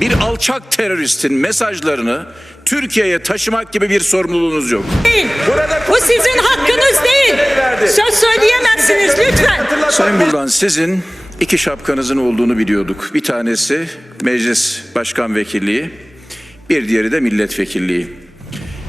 bir alçak teröristin mesajlarını Türkiye'ye taşımak gibi bir sorumluluğunuz yok. değil. Bu sizin hakkınız değil. Söz söyleyemezsiniz lütfen. Sayın Burhan sizin iki şapkanızın olduğunu biliyorduk. Bir tanesi meclis başkan vekilliği, bir diğeri de milletvekilliği.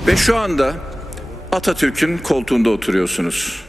Ve şu anda Atatürk'ün koltuğunda oturuyorsunuz.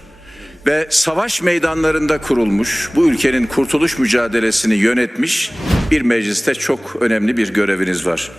Ve savaş meydanlarında kurulmuş, bu ülkenin kurtuluş mücadelesini yönetmiş bir mecliste çok önemli bir göreviniz var.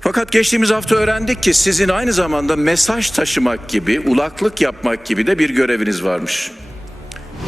Fakat geçtiğimiz hafta öğrendik ki sizin aynı zamanda mesaj taşımak gibi, ulaklık yapmak gibi de bir göreviniz varmış.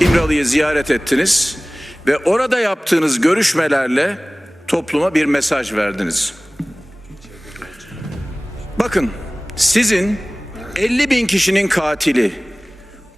İmralı'yı ziyaret ettiniz ve orada yaptığınız görüşmelerle topluma bir mesaj verdiniz. Bakın sizin 50 bin kişinin katili,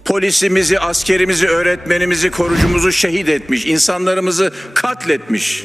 polisimizi, askerimizi, öğretmenimizi, korucumuzu şehit etmiş, insanlarımızı katletmiş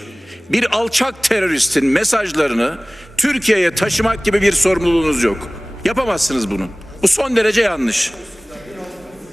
bir alçak teröristin mesajlarını Türkiye'ye taşımak gibi bir sorumluluğunuz yok. Yapamazsınız bunu. Bu son derece yanlış.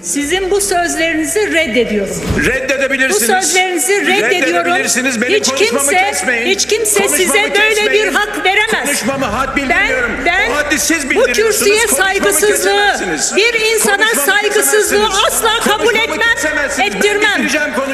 Sizin bu sözlerinizi reddediyorum. Bu Reddedebilirsiniz. sözlerinizi reddediyorum. Reddedebilirsiniz. Benim Hiç konuşmamı kimse- kesmeyin. hiç kimse Konuşmamı size böyle kesmeyin. bir hak veremez. Konuşmamı had bildirmiyorum. Ben, ben o haddi siz bu kürsüye saygısızlığı, bir insana Konuşmamı saygısızlığı asla kabul Konuşmamı etmem, ettirmem.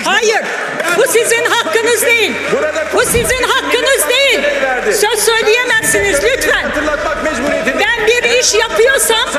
Hayır, Ben- bu sizin hakkınız değil. Burada Bu sizin hakkınız değil. Söz söyleyemezsiniz lütfen. Ben bir iş yapıyorsam,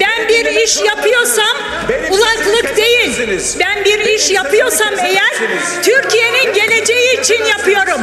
ben bir iş yapıyorsam ulaklık değil. Ben bir iş yapıyorsam eğer Türkiye'nin geleceği için yapıyorum.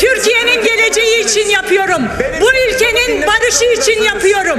Türkiye'nin geleceği için yapıyorum. Bu ülkenin barışı için yapıyorum.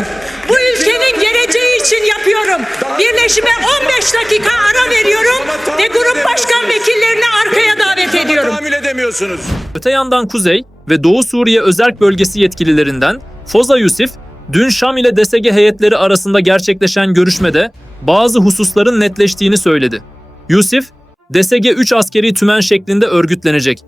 Bu ülkenin geleceği için yapıyorum. Birleşime 15 dakika ara veriyorum ve grup başkan vekillerini arkaya davet ediyorum. Tahammül edemiyorsunuz. Öte yandan Kuzey ve Doğu Suriye Özerk Bölgesi yetkililerinden Foza Yusuf, dün Şam ile DSG heyetleri arasında gerçekleşen görüşmede bazı hususların netleştiğini söyledi. Yusuf, DSG 3 askeri tümen şeklinde örgütlenecek.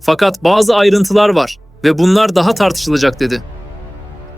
Fakat bazı ayrıntılar var ve bunlar daha tartışılacak dedi.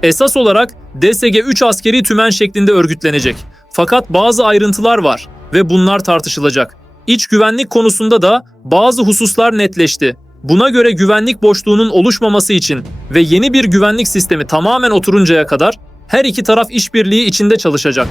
Esas olarak DSG 3 askeri tümen şeklinde örgütlenecek. Fakat bazı ayrıntılar var ve bunlar tartışılacak. İç güvenlik konusunda da bazı hususlar netleşti. Buna göre güvenlik boşluğunun oluşmaması için ve yeni bir güvenlik sistemi tamamen oturuncaya kadar her iki taraf işbirliği içinde çalışacak.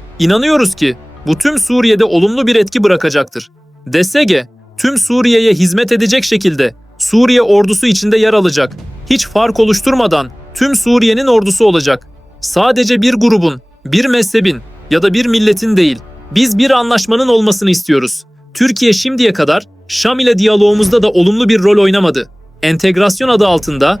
İnanıyoruz ki bu tüm Suriye'de olumlu bir etki bırakacaktır. DSG tüm Suriye'ye hizmet edecek şekilde Suriye ordusu içinde yer alacak. Hiç fark oluşturmadan tüm Suriye'nin ordusu olacak. Sadece bir grubun, bir mezhebin ya da bir milletin değil. Biz bir anlaşmanın olmasını istiyoruz. Türkiye şimdiye kadar Şam ile diyalogumuzda da olumlu bir rol oynamadı. Entegrasyon adı altında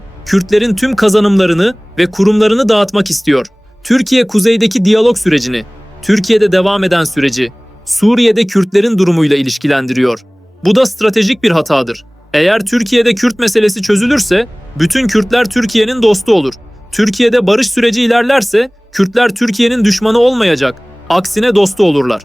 Kürtlerin tüm kazanımlarını ve kurumlarını dağıtmak istiyor. Türkiye kuzeydeki diyalog sürecini, Türkiye'de devam eden süreci, Suriye'de Kürtlerin durumuyla ilişkilendiriyor. Bu da stratejik bir hatadır. Eğer Türkiye'de Kürt meselesi çözülürse bütün Kürtler Türkiye'nin dostu olur. Türkiye'de barış süreci ilerlerse Kürtler Türkiye'nin düşmanı olmayacak. Aksine dostu olurlar.